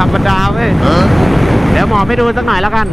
ธรรมดาเว้ยเดี๋ยวหมอไปดูสักหน่อยแล้วกัน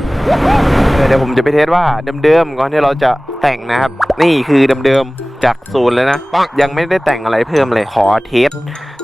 เดี๋ยวผมจะไปเทสว่าเดิมๆก่อนที่เราจะแต่งนะครับ นี่คือเดิมๆจากศูนย์เลยนะ ยังไม่ได้แต่งอะไรเพิ่มเลย ขอเทส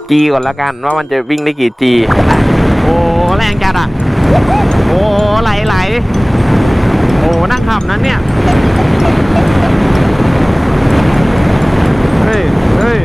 จีก่อนละกัน ว่ามันจะวิ่งได้กี่จีโอ้แรงจัดอะ โอ้ไหลไหลโอ้นั่งขับนั้นเนี่ย เฮ้ยเฮ้ย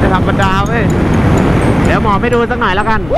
จะธรรมดาเว้ยเดี๋ยวหมอไปดูสักหน่อยแล้วกันเ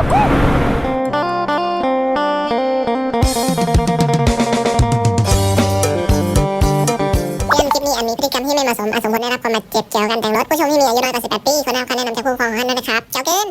รื่องคลิปนี้อาจมีพฤติกรรมที่ไม่เหมาะสมอาจสมควรได้รับความบาดเจ็บเกี่ยวกับการแต่งรถผู้ชมที่มีอายุน้อยกว่า 18 ปีควรได้รับคำแนะนำจากผู้ปกครองของท่านด้วยนะครับเจ้าเกิน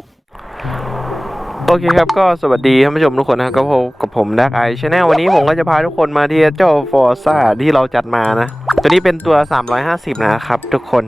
โอเคครับก็สวัสดีท่านผู้ชมทุกคนนะครับก็พบกับผมดักไอชแนลวันนี้ผมก็จะพาทุกคนมาที่เจ้าฟอร์ซ่าที่เราจัดมานะ ตัวนี้เป็นตัว 350 นะครับทุกคน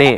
นี่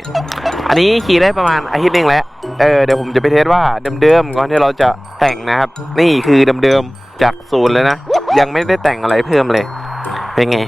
อันนี้ขี่ได้ประมาณอาทิตย์หนึงแล้ว เออเดี๋ยวผมจะไปเทสว่าเดิมๆก่อนที่เราจะแต่งนะครับ นี่คือเดิมๆจากศูนย์เลยนะ ยังไม่ได้แต่งอะไรเพิ่มเลย เป็นไง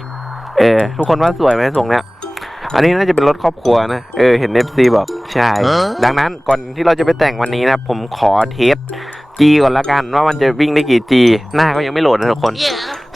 เออ ทุกคนว่าสวยไหมทรงเนี้ย อันนี้น่าจะเป็นรถครอบครัวนะ เออ เห็น FC บอกใช่ ดังนั้นก่อนที่เราจะไปแต่งวันนี้นะผมขอเทส G ก่อนละกันว่ามันจะวิ่งได้กี่ G หน้าก็ยังไม่โหลดนะทุกคน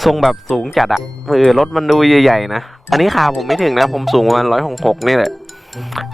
ทรงแบบสูงจัดอะเออรถมันดูใหญ่ๆนะ อันนี้ขาผมไม่ถึงนะ ผมสูงประมาณร้อยหกหกนี่แหละ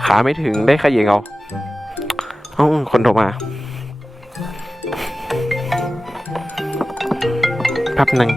ขาไม่ถึงได้ขยิงเอาเอ้าคนโทรมาแป๊บหนึ่ง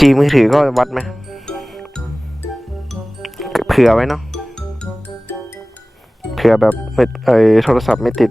จีมือถือก็วัดไหมเผื่อไว้เนาะเผื่อแบบไม่เอยโทรศัพท์ไม่ติด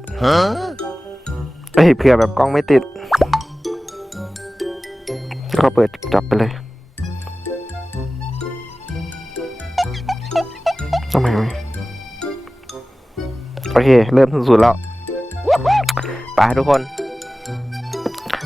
เอ้ยเผื่อแบบกล้องไม่ติดแล้วก็เปิดจับไปเลย ทำไมวะโอเค เริ่มสุดๆแล้วไปทุกคน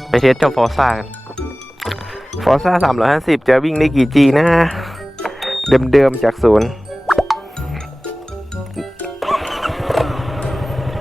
ไปเทสเจ้าฟอร์ซ่ากัน ฟอร์ซ่าสามร้อยห้าสิบจะวิ่งได้กี่จีนะ เดิมๆจากศูนย์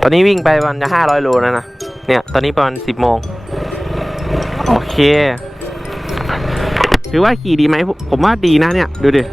ตอนนี้วิ่งไปประมาณจะห้าร้อยโลแล้วนะ เนี่ย ตอนนี้ประมาณสิบโมง โอเค ถือว่าขี่ดีไหม ผมว่าดีนะเนี่ย ดูดิ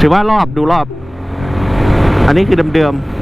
ถือว่ารอบดูรอบ อันนี้คือเดิมๆ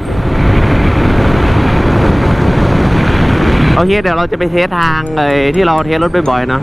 โอเคเดี๋ยวเราจะไปเทสทางเลยที่เราเทสรถบ่อยๆเนาะ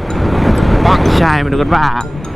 ใช่มาดูกันว่า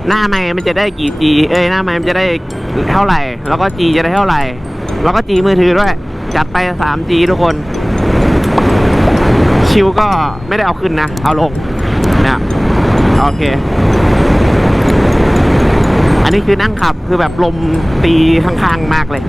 หน้าไม้มันจะได้กี่ G เอ้ยหน้าไม้มันจะได้เท่าไหร่ แล้วก็ G จะได้เท่าไหร่ แล้วก็ G มือถือด้วย จัดไป 3G ทุกคน ชิวก็ไม่ได้เอาขึ้นนะ เอาลงเนี่ยโอเค นนี้คือนั่งขับคือแบบลมตีข้างๆมากเลย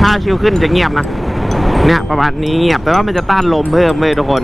ถ้าชิวขึ้นจะเงียบนะ เนี่ยประมาณนี้เงียบ แต่ว่ามันจะต้านลมเพิ่มเลยทุกคน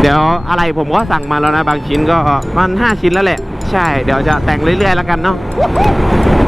เดี๋ยวอะไรผมก็สั่งมาแล้วนะบางชิ้นก็มันห้าชิ้นแล้วแหละ ใช่ เดี๋ยวจะแต่งเรื่อยๆแล้วกันเนาะ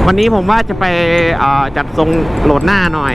วันนี้ผมว่าจะไปจัดทรงโหลดหน้าหน่อย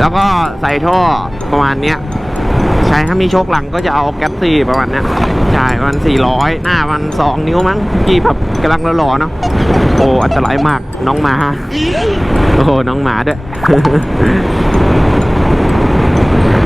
แล้วก็ใส่ท่อประมาณเนี้ย ช่ถ้ามีโชคหลังก็จะเอาแก๊ปซี่ประมาณนี้ใช่ประมาณสี่ร้อยหน้ามันสองนิ้วมั้งกี่แบบกำลังหล่อๆเนาะโอ้อันตรายมากน้องหมาโอ้โหน้องหมาด้วย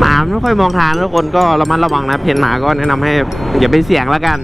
หมาไม่ค่อยมองทางทุกคนก็ระมัดระวังนะเพนหมาก็แนะนำให้อย่าไปเสี่ยงแล้วกัน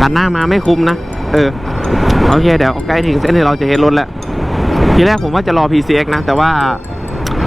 ตัดหน้ามาไม่คุ้มนะเออโอเคเดี๋ยวใกล้ถึงเส้นที่เราจะเห็นรถแล้วทีแรกผมว่าจะรอ PCX นะ แต่ว่า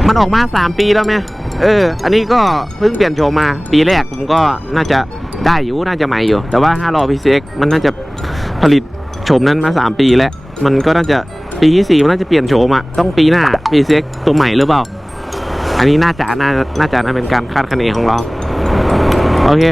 มันออกมา 3 ปีแล้วไหม เออ อันนี้ก็เพิ่งเปลี่ยนโฉมมาปีแรกผมก็น่าจะได้อยู่น่าจะใหม่อยู่ แต่ว่าถ้ารอ PCX มันน่าจะผลิตโฉมนั้นมา 3 ปีแล้ว มันก็น่าจะปีที่4มันน่าจะเปลี่ยนโฉมอะต้องปีหน้า PCX ตัวใหม่หรือเปล่า อันนี้น่าจะน่าน่าจะน่าเป็นการคาดคะเนของเรา โอเค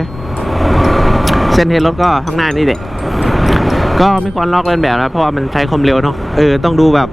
เส้นเทนรถก็ข้างหน้านี่แหละก็ไม่ควรลอกเลียนแบบนะเพราะว่ามันใช้ความเร็วเนาะเออต้องดูแบบ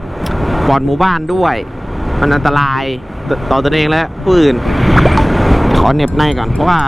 ปอดหมู่บ้านด้วย มันอันตรายตต่อตนเองและผู้อื่น ขอเหน็บในก่อน เพราะว่า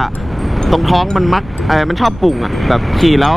ตรงท้องมันมักเออมันชอบปุ่งอะแบบขี่แล้ว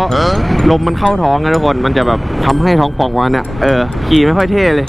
ลมมันเข้าท้องนะทุกคนมันจะแบบทำให้ท้องป่องวันเนี่ยเออขี่ไม่ค่อยเท่เลย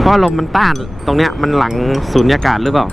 เพราะลมมันต้านตรงเนี้ยมันหลังสูญญากาศหรือเปล่า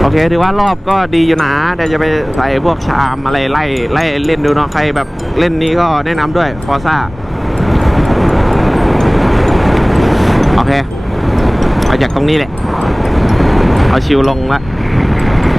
โอเคถือว่ารอบก็ดีอยู่นะเดี๋ยวจะไปใส่พวกชามอะไรไล่ไล่เล่นดูเนาะใครแบบเล่นนี้ก็แนะนำด้วยฟอร์ซ่า โอเคเอาจากตรงนี้แหละ เอาชิวลงละ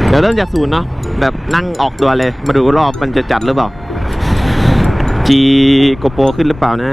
เดี๋ยวเริ่มจากศูนย์เนาะแบบนั่งออกตัวเลย มาดูรอบมันจะจัดหรือเปล่า จีโกโปขึ้นหรือเปล่านะ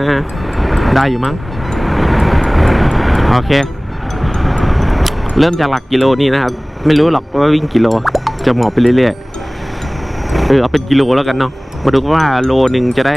ได้อยู่มั้ง โอเค เริ่มจากหลักกิโลนี่นะครับ ไม่รู้หรอกว่าวิ่งกิโล จะหมอบไปเรื่อยๆ เออเอาเป็นกิโลแล้วกันเนาะ มาดูว่าโลหนึ่งจะได้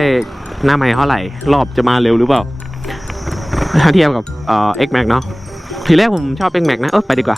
หน้าใหม่เท่าไหร่ รอบจะมาเร็วหรือเปล่า ถ้าเทียบกับเอ่อ X Max เนาะทีแรกผมชอบ X Max นะ เออไปดีกว่า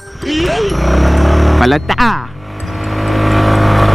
ไปแล้วจ้า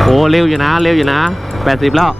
โอ้เร็วอยู่นะ เร็วอยู่นะแปดสิบแล้ว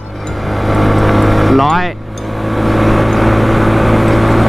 ร้อย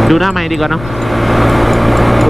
ดูหน้าใหม่ดีกว่าเนาะ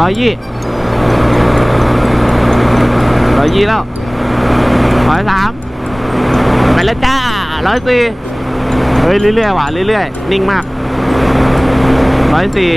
ร้อยยี่ร้อยยี่แล้วร้อยสามไปแล้วจ้าร้อยสี่เฮ้ยเรื่อยๆว่ะเรื่อยๆ นิ่งมาก ร้อยสี่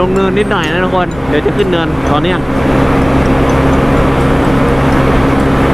ลงเนินนิดหน่อยนะทุกคน เดี๋ยวจะขึ้นเนินตอนนี้ย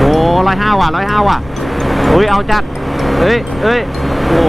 โอ้ร้อยห้าว่ะร้อยห้าว่ะโอ้ยเอาจัดเอ้ยเอ้ยโอ้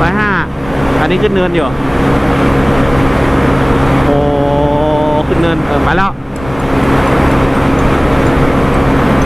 ร้อยห้าอันนี้ขึ้นเนินอยู่โอ้ขึ้นเนินเออมาแล้ว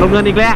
ลงเนินอีกแล้ว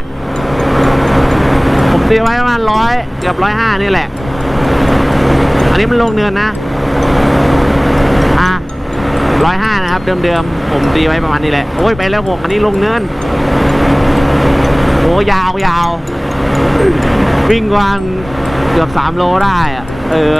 ผมตีไว้ประมาณร้อยเกือบร้อยห้านี่แหละ อันนี้มันลงเนินนะ ร้อยห้านะครับ เดิมๆ ผมตีไว้ประมาณนี้แหละ โอ้ย ไปแล้วหกอันนี้ลงเนิน โอ้ยาวยาว วิ่งวันเกือบสามโลได้อะเออ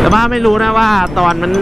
แต่ว่าไม่รู้นะว่าตอนมัน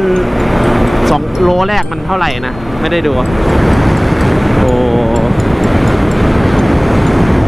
สองโลแรกมันเท่าไหร่นะ ไม่ได้ดู โอ้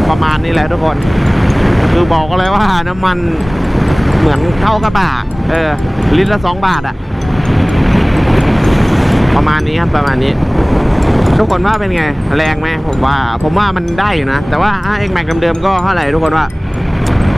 ประมาณนี้แหละทุกคน คือบอกกันเลยว่าน้ำมันเหมือนเท่ากระบะเออ ลิตรละสองบาทอะประ มาณนี้ครับประมาณนี้ ทุกคนว่าเป็นไง แรงไหมผมว่า ผมว่ามันได้อยู่นะ แต่ว่าเอ็กแม็กเดิมๆก็เท่าไหร่ทุกคนว่า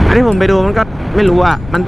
อันนี้ผมไปดูมันก็ไม่รู้อะมัน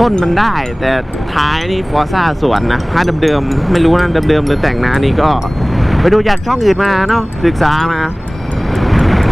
ต้นมันได้ แต่ท้ายนี่ฟอร์ซ่าสวนนะถ้าเดิมๆไม่รู้นะเดิมๆหรือแต่งนะอันนี้ก็ ไปดูจากช่องอื่นมาเนาะศึกษามา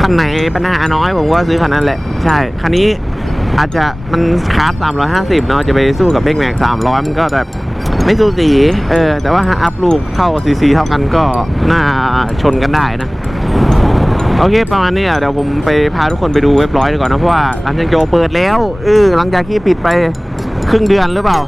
คันไหนปัญหาน้อยผมก็ซื้อคันนั้นแหละ ใช่ คันนี้อาจจะมันคาร์สามร้อยห้าสิบเนาะจะไปสู้กับเบกแม็กสามร้อยมันก็แบบ ไม่สูสีเออ แต่ว่าอัพลูกเท่าซีซีเท่ากันก็น่าชนกันได้นะ โอเค ประมาณนี้อะเดี๋ยวผมไปพาทุกคนไปดูเว็บร้อยดีก่อนนะ เพราะว่าร้านจังโจเปิดแล้วเออหลังจากที่ปิดไปครึ่งเดือนหรือเปล่า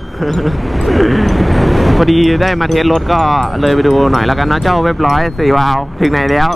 พอดีได้มาเทสรถก็เลยไปดูหน่อยแล้วกันนะเจ้าเว็บร้อยสี่วาล์วถึงไหนแล้ว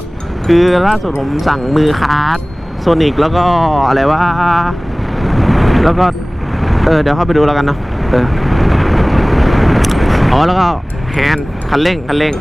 คือล่าสุดผมสั่งมือคาร์ดโซนิกแล้วก็อะไรว่า แล้วก็ เออเดี๋ยวเข้าไปดูแล้วกันเนาะเออ อ๋อแล้วก็แฮนด์คันเร่งคันเร่ง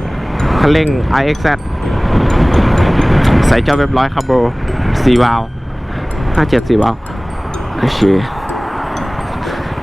คันเร่ง iXZ ใส่เจ้าเว็บร้อยคาร์โบสี่วาล์วห้าเจ็ดสี่วาล์วโอเค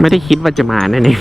ไม่ได้คิดว่าจะมาแน่นี่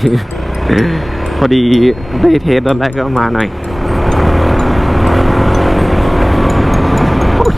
พอดีได้เทสตอนแรกก็มาหน่อย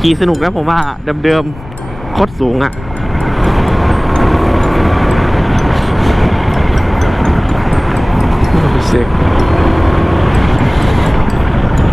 ขี่สนุกนะผมว่าเดิมๆโคตรสูงอะ่ะ โอ้ย เซ็ก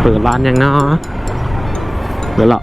เปิดร้านยังเนาะเปิดและ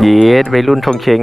เย็ดไปรุ่นชงเชง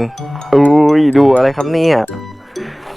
อุ้ยดูอะไรครับเนี่ย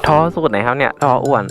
ท่อสูตรไหนครับเนี่ยท่ออ้วน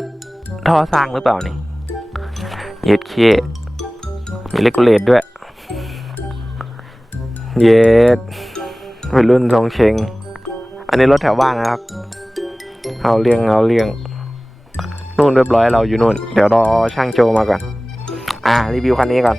ท่อสร้างหรือเปล่านี่เย็ดเคมีเลกูเลตด้วย เยดไปรุ่นชงเชงอันนี้รถแถวบ้านนะครับ เอาเรียงเอาเรียงนู่นเรียบร้อยเราอยู่นู่น เดี๋ยวรอช่างโจมาก่อน อ่ารีวิวคันนี้ก่อน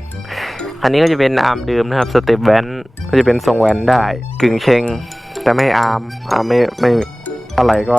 คันนี้ก็จะเป็นอาร์มเดิมนะครับสเต็ปแวนก็จะเป็นทรงแวนได้กึ่งเชงแต่ไม่อาร์มอาร์มไม่ไม่อะไรก็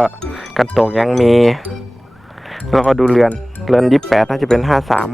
กันตกยังมี แล้วก็ดูเรือนเรือนยี่แปดน่าจะเป็นห้าสาม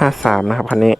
ห้าสามนะครับคันนี้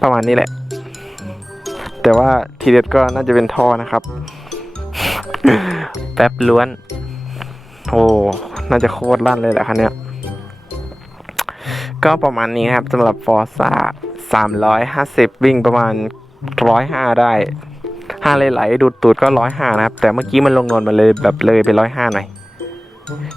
ประมาณนี้แหละ แต่ว่าทีเด็ดก็น่าจะเป็นท่อนะครับ แป๊บล้วน โอ้ น่าจะโคตรลั่นเลยแหละคันเนี้ย ก็ประมาณนี้ครับสำหรับฟอร์ซ่า350วิ่งประมาณ105ได้ห้าไหลๆดูดตูดก็105นะครับ แต่เมื่อกี้มันลงนวลมาเลยแบบเลยไป105หน่อย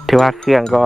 ถือว่าเครื่องก็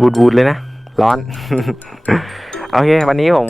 วูดวูดๆเลยนะ ร้อน โอเค วันนี้ผม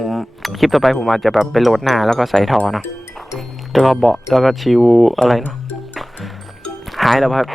คลิปต่อไปผมอาจจะแบบไปโหลดหน้าแล้วก็ใส่ทอเนาะแล้วก็เบาะแล้วก็ชิวอะไรเนาะายแล้วครับ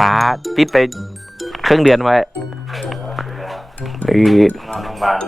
ป้าปิดไปครึ่งเดือนไว้อือนอนโรงพยาบาล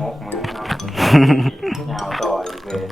งกมือเนาะยาวต่อยเวร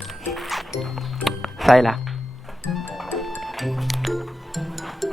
ใส่ละ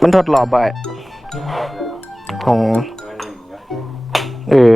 มันทดรอบไปของเออ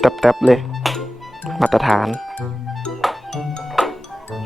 แตบๆเลย มาตรฐาน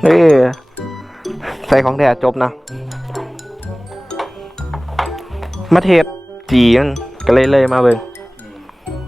เออใส่ของแท้จบนะ มาเทศจีมันก็เลยเลยมาเบิ่งอืม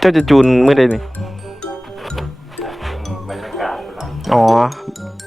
เจ้าจะจูนมือใดนี่อืมบรรยากาศอยู่แล้วอ๋อ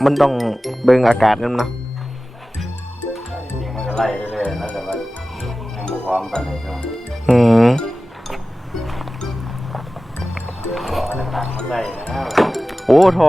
มันต้องเบิ่งอากาศนั่นนะจริงๆมันก็ไล่เรื่อยๆนะแต่ว่ายังบุพร้อมกันเลยก็อืมขอจะตัดมาใส่แล้วโอ้โทร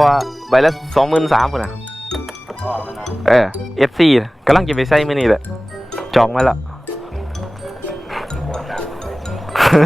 ใบละสองหมื่นสามคนนะพ่อมันนะ เออ FC กำลังจะไปใส่มือนี่แหละ จองไว้และ อั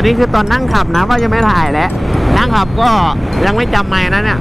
นนี้คือตอนนั่งขับนะว่ายังไม่ถ่ายแล้ว นั่งขับก็ยังไม่จำไม่นะเนี่ย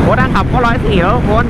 โอ้นั่งขับก็ร้อยสี่แล้วคน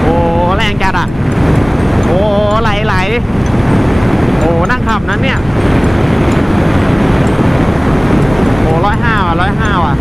โอ้แรงจัดอะ โอ้ไหลไหลโอ้นั่งขับนั้นเนี่ย โอ้ร้อยห้าว่ะร้อยห้าว่ะ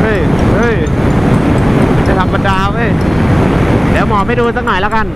เฮ้ย เฮ้ย จะธรรมดาเว้ย เดี๋ยวหมอไปดูสักหน่อยแล้วกัน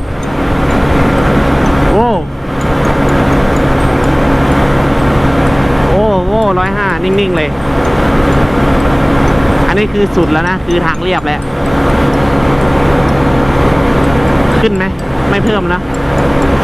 โอ้โอ้โอ้ร้อยห้านิ่ง ๆ เลย อันนี้คือสุดแล้วนะ คือทางเรียบแล้ว ขึ้นไหม ไม่เพิ่มนะ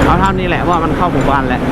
เอาเท่านี้แหละว่ามันเข้าหมู่บ้านแล้ว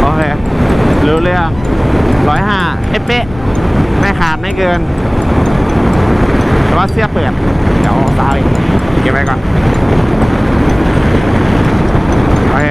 โอเครู้เรื่องร้อยห้าเอเป๊ะ ไม่ขาดไม่เกิน ว่าเสื้อเปิด เดี๋ยวเอาซ้ายเก็บไว้ก่อน โอเค